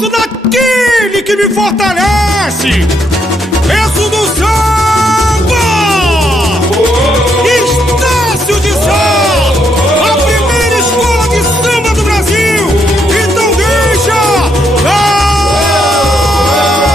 gosto daquele que me fortalece. Peço do samba! Estácio de Sá! A primeira escola de samba do Brasil! Então deixa!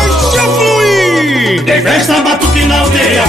Deixa fluir! Tem festa batuque na aldeia,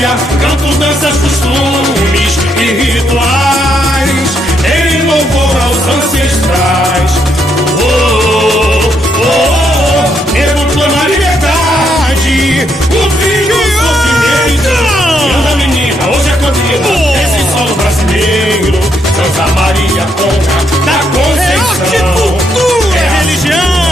magia, canto, danças, costumes. e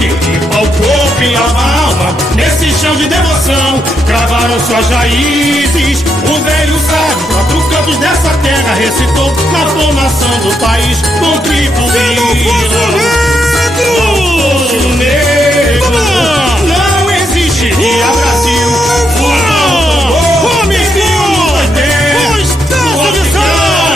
banhos que limpam o corpo e a alma. Nesse chão de devoção, cravaram suas raízes. O velho sábio, quatro cantos dessa terra, recitou na formação do país, contribuíram.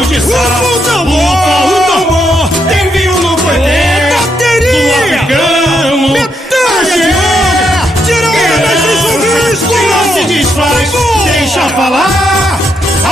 Estácio de Sá, O tambor. o tambor, tem vinho no poder, Bateria. do africano, Medalha de ouro. Tirou o mestre Chuvisco. que não se desfaz, deixa falar.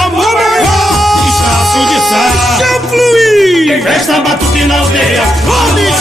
Amor maior, Estácio de! Tem festa batuque na aldeia, a lua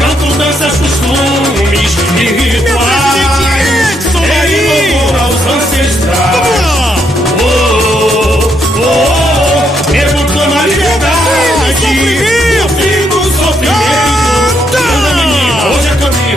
Canto, danças, costumes e rituais. É aí. louvor aos ancestrais. Oh, oh, oh, nego clama a liberdade.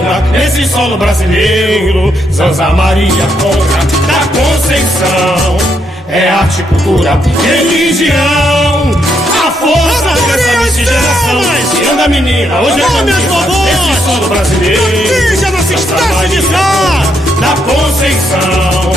é nesse solo brasileiro. Zanza Maria Conca, da Conceição. É arte, cultura, religião. A força dessa as miscigenação. damas. E anda, menina, hoje é minhas vovós. nesse solo brasileiro. Santa Estácio de. Conca, da Conceição.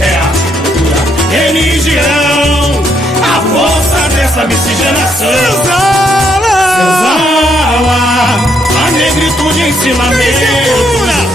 É arte, cultura, religião. A força dessa miscigenação. Exala a negritude, ensinamentos,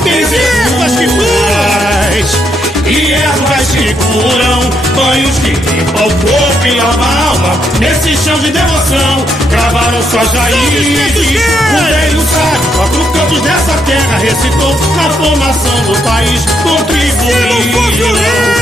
Benzeduras que benzeduras e ervas que curam, banhos que limpam o corpo e a alma. Nesse chão de devoção, cravaram suas raízes. O velho sábio, quatro cantos dessa terra, recitou na formação do país, o contribuiu.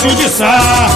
Estácio de Sá.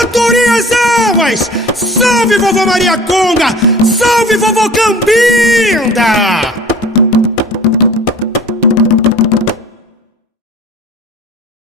Autorias Alvas, salve vovó Maria Conga, salve vovó Cambinda!